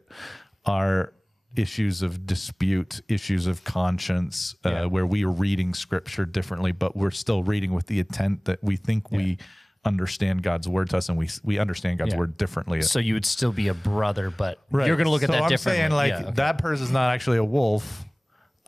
are issues of dispute, issues of conscience, uh, where we are reading scripture differently, but we're still reading with the intent that we think we understand God's word to us and we we understand God's Yeah. word differently. So you would still be a brother, but Right. you're going to look at that I'm differently. saying like Yeah, okay. that person's not actually a wolf.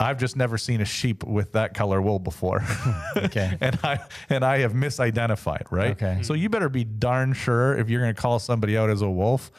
I've just never seen a sheep with that color wool before. Okay. and I and I have misidentified, right? Okay. So you better be darn sure if you're going to call somebody out as a wolf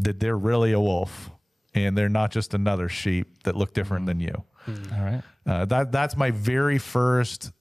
that they're really a wolf and they're not just another sheep that look different than you. All right. Uh, that that's my very first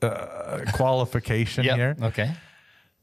uh, qualification Yep. here. Okay.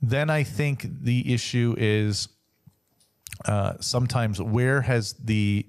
Then I think the issue is uh, sometimes where has the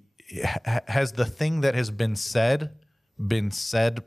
has the thing that has been said been said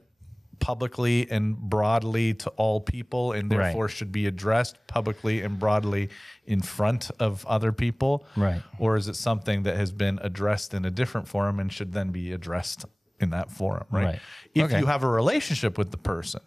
publicly and broadly to all people and Right. therefore should be addressed publicly and broadly in front of other people Right. or is it something that has been addressed in a different forum and should then be addressed in that forum right, Right. if Okay. you have a relationship with the person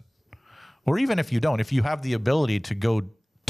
or even if you don't, if you have the ability to go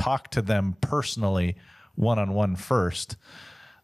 talk to them personally, one on one first,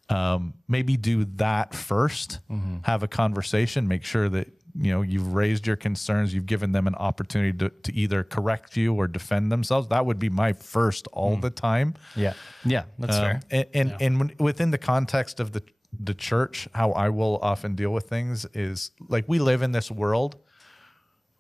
um, maybe do that 1st Have a conversation. Make sure that you know you've raised your concerns. You've given them an opportunity to, to either correct you or defend themselves. That would be my first all the time. Yeah. Yeah. That's Um, fair. And and, and when, within the context of the the church, how I will often deal with things is like we live in this world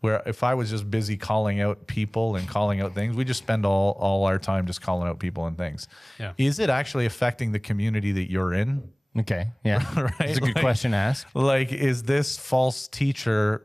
where if I was just busy calling out people and calling out things, we just spend all all our time just calling out people and things. Yeah. Is it actually affecting the community that you're in? Okay. Yeah. Right? It's a good Like- question to ask. Like, is this false teacher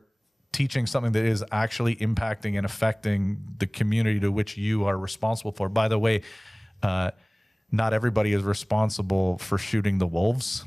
teaching something that is actually impacting and affecting the community to which you are responsible for? By the way, uh, not everybody is responsible for shooting the wolves.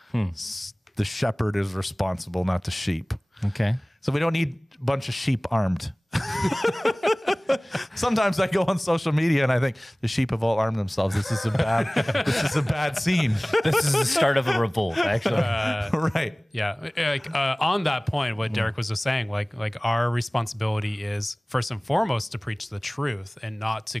S- The shepherd is responsible, not the sheep. Okay. So we don't need a bunch of sheep armed. Sometimes I go on social media and I think the sheep have all armed themselves. This is a bad. this is a bad scene, This is the start of a revolt, actually. right? Yeah, like uh, on that point, what Derik was just saying, like like our responsibility is first and foremost to preach the truth and not to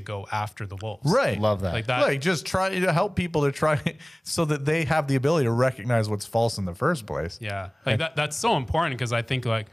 go after the wolves. Right. Love that. Like that. Like just try to help people to try so that they have the ability to recognize what's false in the first place. Yeah, like that. That's so important because I think like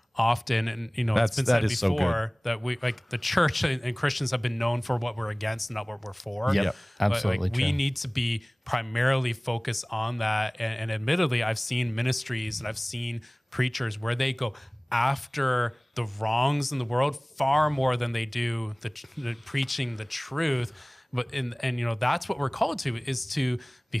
often, and you know, That's- it's been that said is so before that we like the church and, and Christians have been known for what we're against, not what we're for. Yep, Yep. Absolutely like, we need to be primarily focused on that. And, and admittedly, I've seen ministries and I've seen preachers where they go after the wrongs in the world far more than they do the, the preaching the truth. But in, and you know that's what we're called to is to be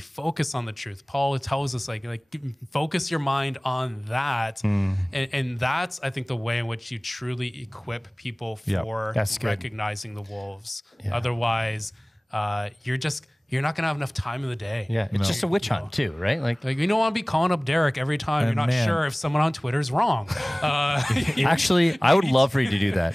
focused on the truth. Paul tells us like like focus your mind on that, Hmm. and, and that's I think the way in which you truly equip people for good. recognizing the wolves. Otherwise, uh, you're just you're not gonna have enough time in the day. Yeah. It's just a witch hunt, too, right? Like, Like you don't want to be calling up Derik every time you're not man. sure if someone on Twitter is wrong. Uh, actually, I would love for you to do that.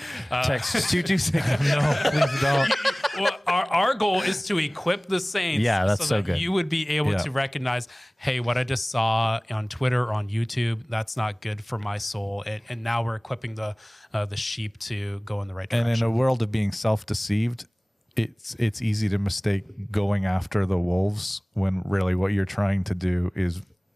Text 226. No, please don't. Well, our, our goal is to equip the saints. Yeah, that's so that good. You would be able Yeah. to recognize, hey, what I just saw on Twitter or on YouTube, that's not good for my soul. And, and now we're equipping the uh, the sheep to go in the right direction. And in a world of being self-deceived, it's it's easy to mistake going after the wolves when really what you're trying to do is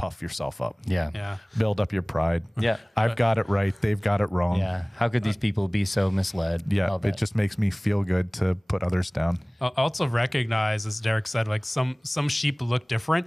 puff yourself up. Yeah. yeah. Build up your pride. Yeah. I've got it right. They've got it wrong. Yeah. How could these people be so misled? Yeah. It just makes me feel good to put others down. I also recognize, as Derik said, like some some sheep look different,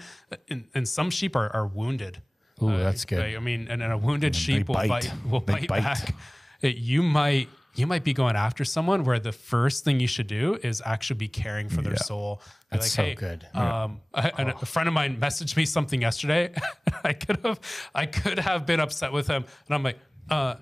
and, and some sheep are, are wounded. Uh, that's good. I mean, and, and a wounded sheep will bite. bite. Will bite, bite. back. It- you might you might be going after someone where the first thing you should do is actually be caring for their Yeah. soul. That's so good. Um, I- and a friend of mine messaged me something yesterday. I could have I could have been upset with him, and I'm like, uh,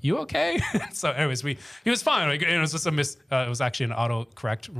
"You okay?" so, anyways, we he was fine. Like, it was just a miss. Uh, it was actually an autocorrect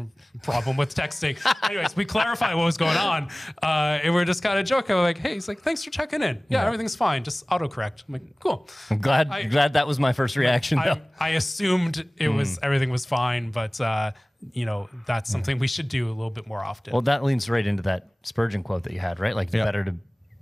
problem with texting. anyways, we clarified what was going on, uh, and we're just kind of joking. We're like, "Hey," he's like, "Thanks for checking in. Yeah, everything's fine. Just autocorrect." I'm like, "Cool." I'm glad I- glad that was my first reaction though. I, I assumed it was everything was fine, but uh, you know that's something we should do a little bit more often. Well, that leans right into that Spurgeon quote that you had, right? Like, it's Yeah. better to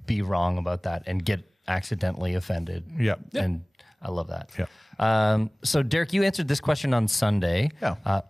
be wrong about that and get accidentally offended. Yeah. And I love that. Yeah. Um, so, Derik, you answered this question on Sunday. Yeah. Uh,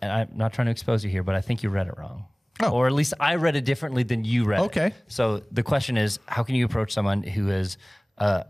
and I'm not trying to expose you here, but I think you read it wrong. Oh. Or at least I read it differently than you read it. Okay. So the question is, how can you approach someone who is uh,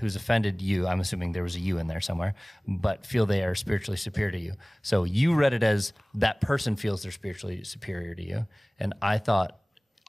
who's offended you? I'm assuming there was a you in there somewhere, but feel they are spiritually superior to you. So you read it as that person feels they're spiritually superior to you, and I thought.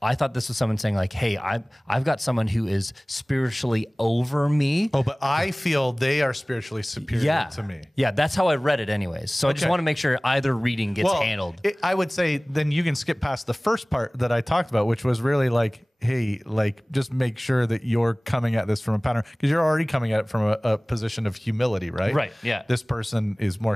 I thought this was someone saying like, "Hey, I've I've got someone who is spiritually over me." Oh, but I feel they are spiritually superior yeah, to me. Yeah, that's how I read it, anyways. So I just want to make sure either reading gets handled. it- I would say then you can skip past the first part that I talked about, which was really like, hey, like just make sure that you're coming at this from a pattern because you're already coming at it from a, a position of humility, right? Right, yeah. This person is more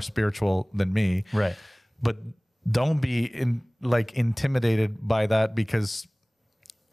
spiritual than me. Right. But don't be in like intimidated by that because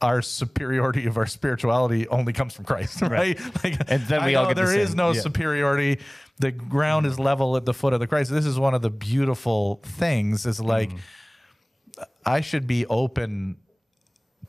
our superiority of our spirituality only comes from Christ, right? Like, And then we I all know get the there is no yeah. superiority. The ground is level at the foot of the Christ. This is one of the beautiful things. Is like Mm-hmm. I should be open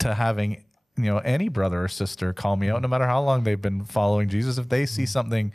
to having you know any brother or sister call me out, no matter how long they've been following Jesus. If they see Mm-hmm. something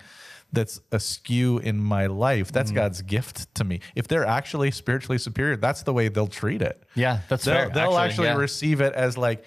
that's askew in my life, that's Mm-hmm. God's gift to me. If they're actually spiritually superior, that's the way they'll treat it. Yeah, that's they'll, fair, They'll actually, actually yeah. receive it as like,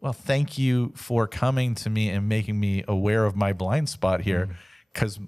well, thank you for coming to me and making me aware of my blind spot here, Mm-hmm. because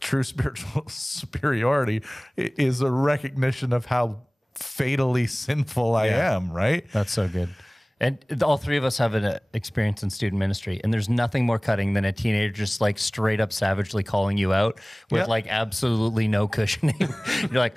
true spiritual superiority is a recognition of how fatally sinful I am. Right? That's so good. And all three of us have an uh, experience in student ministry, and there's nothing more cutting than a teenager just like straight up savagely calling you out with Yeah. like absolutely no cushioning. you're like,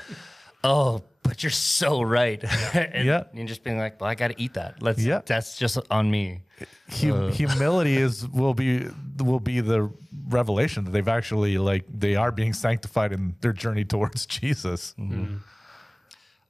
oh, but you're so right. and Yeah. And just being like, well, I got to eat that. Let's. Yeah. That's just on me. Hum- humility is will be will be the revelation that they've actually like they are being sanctified in their journey towards Jesus.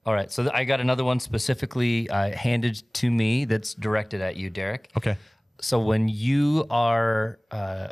All right. So I got another one specifically uh, handed to me that's directed at you, Derik. Okay. So when you are uh,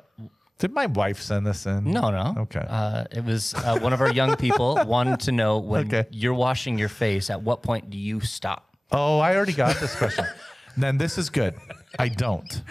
Did my wife send this in? No, no. Okay. Uh, it was uh, one of our young people wanted to know when Okay. you're washing your face, at what point do you stop? Oh, I already got this question. then this is good. I don't.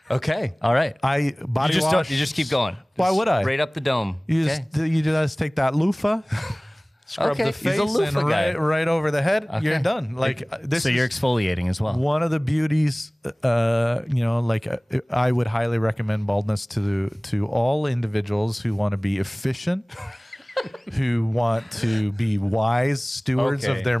Okay. All right. I You body just wash. don't, you just keep going. Why Just would I? Right up the dome. You okay. just you just take that loofah, scrub Okay, the face, and right, right over the head. You're done. Like this. so you're exfoliating as well. one of the beauties. Uh, you know, like uh, I would highly recommend baldness to to all individuals who want to be efficient, who want to be wise stewards Okay. of their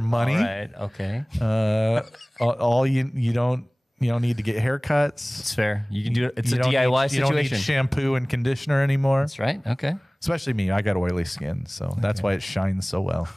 money. All right. Okay. Uh, all, you you don't you don't need to get haircuts. It's fair. You can do it. It's you a DIY need, You don't need shampoo and conditioner anymore. That's right. Okay. Especially me, I got oily skin, so that's why it shines so well.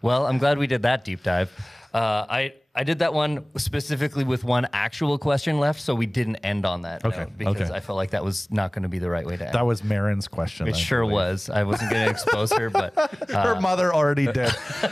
Well, I'm glad we did that deep dive. Uh, I I did that one specifically with one actual question left, so we didn't end on that. Okay, because okay. I felt like that was not going to be the right way to end. That was Marin's question. it I sure believe. was. I wasn't going to expose her, but Her mother already did.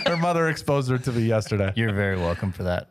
Her mother exposed her to me yesterday. You're very welcome for that.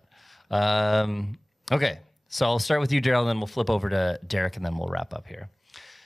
Um, okay, so I'll start with you, Daryl, and then we'll flip over to Derik, and then we'll wrap up here.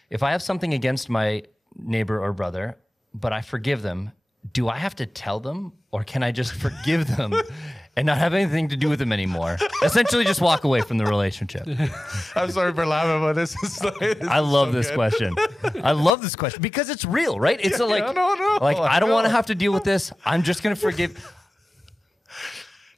If I have something against my neighbor or brother, but I forgive them, do I have to tell them or can I just forgive them and not have anything to do with them anymore? Essentially, just walk away from the relationship. I'm sorry for laughing, but this is. This I is love so this good. question. I love this question because it's real, right? It's a, like, yeah, no, no, like oh, I don't want to have to deal with this. I'm just going to forgive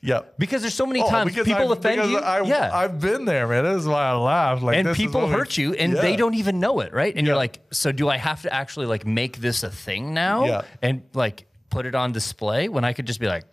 Yeah. because there's so many Oh, times people I've- offend you. I, yeah. I've been there, man. This is why I laugh. Like, and people we- hurt you and they don't even know it, right? And you're like, so do I have to actually like make this a thing now Yeah. and like put it on display when I could just be like,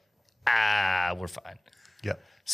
ah, we're fine.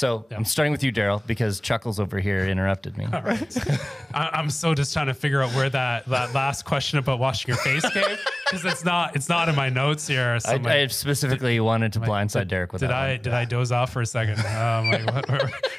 Yeah. So I'm starting with you, Daryl, because Chuckles over here interrupted me. I, I'm so just trying to figure out where that, that last question about washing your face came because it's not it's not in my notes here. So I, my- I specifically wanted to blindside Derik with did that. I one. did I doze off for a second? Um, like, what,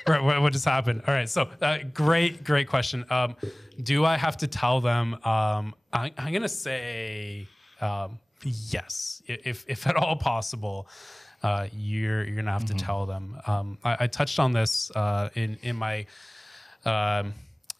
what, what, what just happened? All right, so uh, great great question. Um, do I have to tell them? Um, I, I'm gonna say um, yes, if if at all possible. Uh, you're you're gonna have to tell them. Um, I, I touched on this uh, in in my um,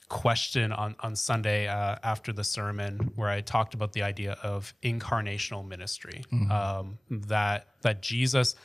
question on on Sunday uh, after the sermon, where I talked about the idea of incarnational ministry. Um, that that Jesus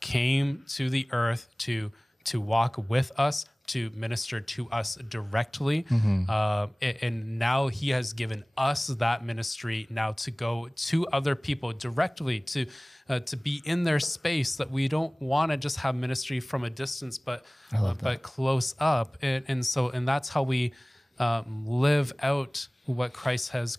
came to the earth to to walk with us, to minister to us directly, uh, a- and now He has given us that ministry now to go to other people directly to. Uh, to be in their space that we don't want to just have ministry from a distance but uh, but close up and, and so and that's how we um, live out what Christ has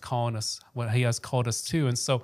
called us, what He has called us to. And so,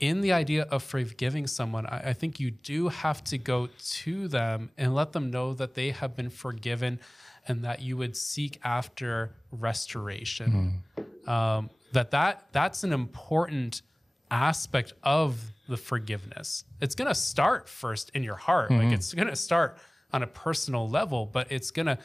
in the idea of forgiving someone, I, I think you do have to go to them and let them know that they have been forgiven and that you would seek after restoration. Um, that that that's an important aspect of the forgiveness. It's going to start first in your heart. Like it's going to start on a personal level, but it's going to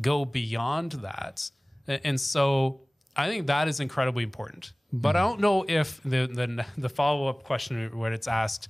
go beyond that. And so I think that is incredibly important. But I don't know if the the, the follow up question where it's asked,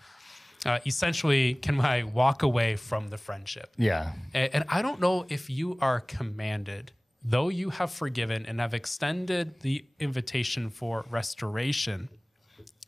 uh, essentially, can I walk away from the friendship? yeah. A- And I don't know if you are commanded, though you have forgiven and have extended the invitation for restoration,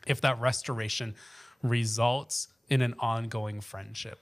if that restoration results in an ongoing friendship.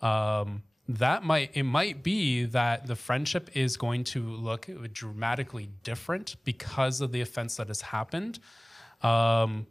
Um, that might it might be that the friendship is going to look dramatically different because of the offense that has happened. Um,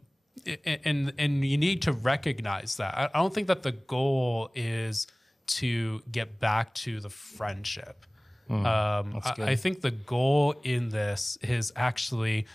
and and you need to recognize that. I don't think that the goal is to get back to the friendship. um, I, I think the goal in this is actually,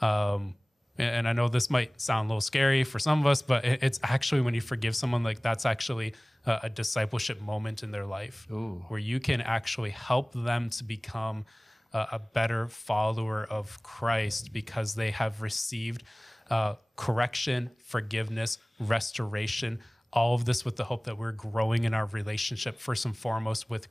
um, and I know this might sound a little scary for some of us, but it's actually when you forgive someone, like that's actually a, a discipleship moment in their life where you can actually help them to become a, a better follower of Christ because they have received uh, correction, forgiveness, restoration, all of this with the hope that we're growing in our relationship, first and foremost, with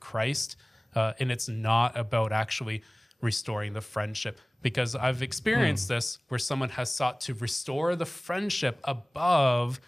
Christ. Uh, and it's not about actually restoring the friendship because I've experienced this where someone has sought to restore the friendship above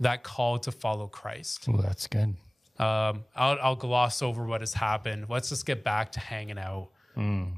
that call to follow Christ. Ooh, that's good. Um, I'll, I'll gloss over what has happened. Let's just get back to hanging out.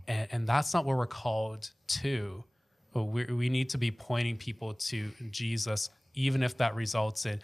And, and that's not what we're called to. We, we need to be pointing people to Jesus, even if that results in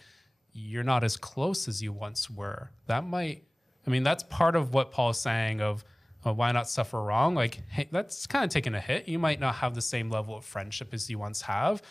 you're not as close as you once were. That might, I mean, that's part of what Paul's saying of uh, why not suffer wrong? Like, hey, that's kind of taking a hit. You might not have the same level of friendship as you once have.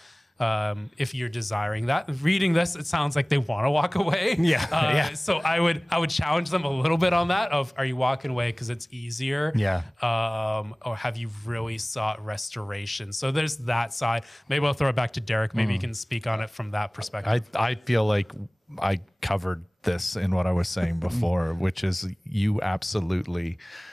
Um, if you're desiring that, reading this, it sounds like they want to walk away. Yeah, Uh, yeah. So I would I would challenge them a little bit on that. Of are you walking away because it's easier? Yeah. Um, or have you really sought restoration? So there's that side. Maybe I'll throw it back to Derik. Maybe you can speak on it from that perspective. I, I feel like I covered this in what I was saying before, which is you absolutely,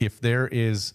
if there is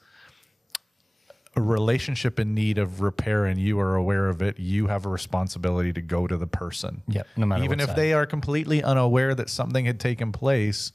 a relationship in need of repair and you are aware of it, you have a responsibility to go to the person. Yep, no matter Even if side. they are completely unaware that something had taken place,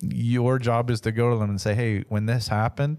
your job is to go to them and say, hey, when this happened,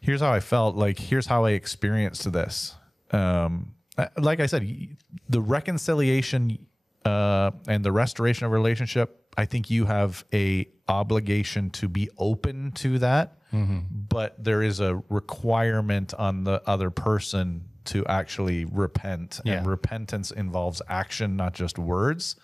here's how I felt. Like, here's how I experienced this. Um, uh, like I said, the reconciliation uh, and the restoration of relationship, I think you have a obligation to be open to that. But there is a requirement on the other person to actually repent. Yeah. And repentance involves action, not just words.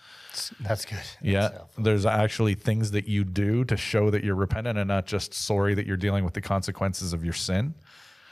That's good. Yeah. So, There's actually things that you do to show that you're repentant and not just sorry that you're dealing with the consequences of your sin.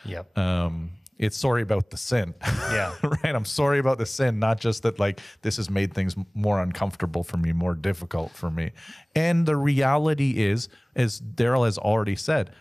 yep. Um, it's sorry about the sin. Yeah. right. I'm sorry about the sin, not just that like this has made things more uncomfortable for me, more difficult for me. And the reality is, as Daryl has already said,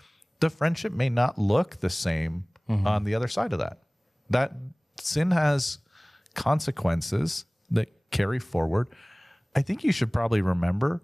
the friendship may not look the same mm-hmm. on the other side of that. That sin has consequences that carry forward. I think you should probably remember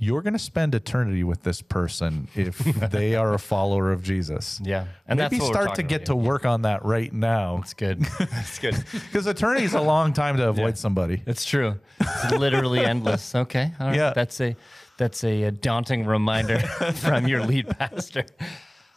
you're going to spend eternity with this person if they are a follower of Jesus. Yeah. And Maybe that's what we're start to get about to work on that right now. That's good. That's good. Because eternity is a long time to avoid somebody. It's true. It's literally endless. Okay. All right. Yeah. That's a that's a, a daunting reminder from your lead pastor.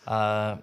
Uh,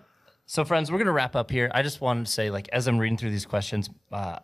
so, friends, we're gonna wrap up here. I just wanted to say, like, as I'm reading through these questions, uh,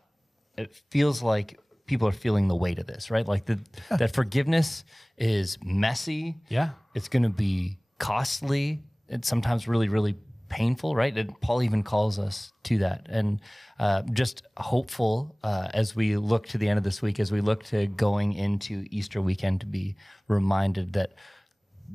it feels like people are feeling the weight of this, right? Like the, that forgiveness is messy. Yeah. It's going to be costly. It's sometimes really, really painful, right? And Paul even calls us to that. And uh, just hopeful uh, as we look to the end of this week, as we look to going into Easter weekend, to be reminded that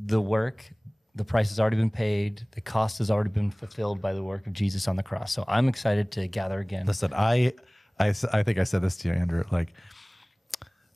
the work, the price has already been paid, the cost has already been fulfilled by the work of Jesus on the cross. So I'm excited to gather again. Listen, I, I, I think I said this to you, Andrew. Like,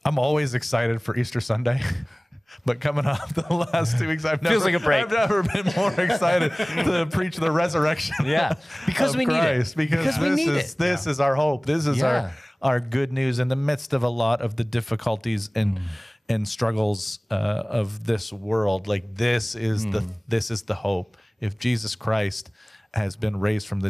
I'm always excited for Easter Sunday, but coming off the last two weeks, I've never, Feels like a break. I've never been more excited to preach the resurrection. Yeah, because we need it. Christ, Because, Because we this need is it. this is our hope. This is Yeah. our our good news in the midst of a lot of the difficulties and Mm. and struggles uh, of this world. Like this is the Mm. this is the hope. If Jesus Christ has been raised from the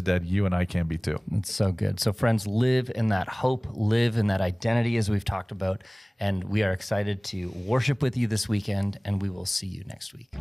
dead, you and I can be too. It's so good. So, friends, live in that hope, live in that identity as we've talked about. And we are excited to worship with you this weekend, and we will see you next week.